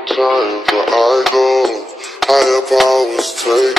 more time, but I know Higher powers take.